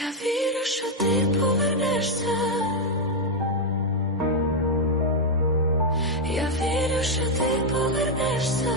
Я вірю, що ти повернешся. Я вірю, що ти повернешся.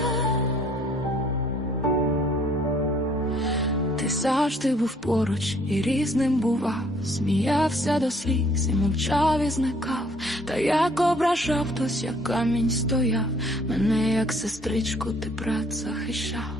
Ти завжди був поруч і різним бував, сміявся до сліз і мовчав і зникав, та як ображав хтось, як камінь стояв, мене, як сестричку, ти брат захищав.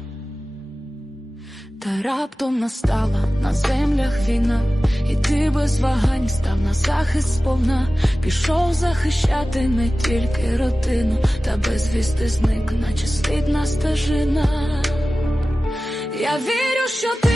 Та раптом настала на землях війна, і ти без вагань став на захист сповна, пішов захищати не тільки родину, та без вісти зник, наче слідна стежина. Я вірю, що ти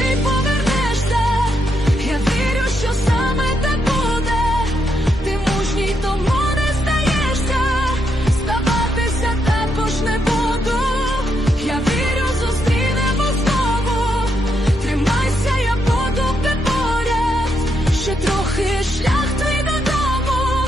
трохи шлях додому,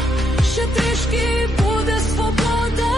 ще трішки буде свобода.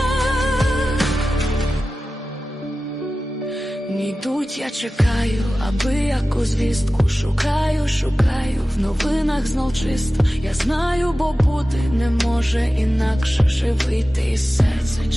Йдуть, я чекаю, аби яку звістку шукаю, шукаю в новинах знов чисто. Я знаю, бо бути не може інакше живий ти із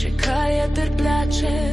чекає терпляче.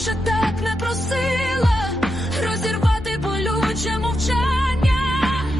Ще так не просила розірвати болюче мовчання.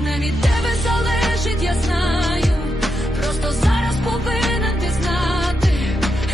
Не від тебе залежить, я знаю. Просто зараз повинен ти знати.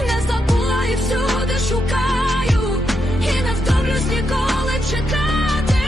Не забула і всюди шукаю. І не втомлюсь ніколи чекати.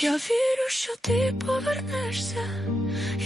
Я вірю, що ти повернешся.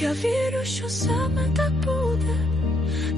Я вірю, що саме так буде.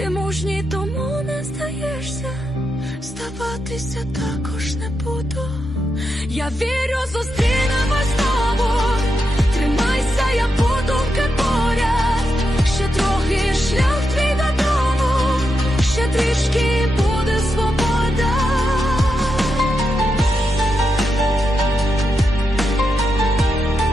Ти мужній, тому не здаєшся. Здаватися також не буду. Я вірю, зустрінемось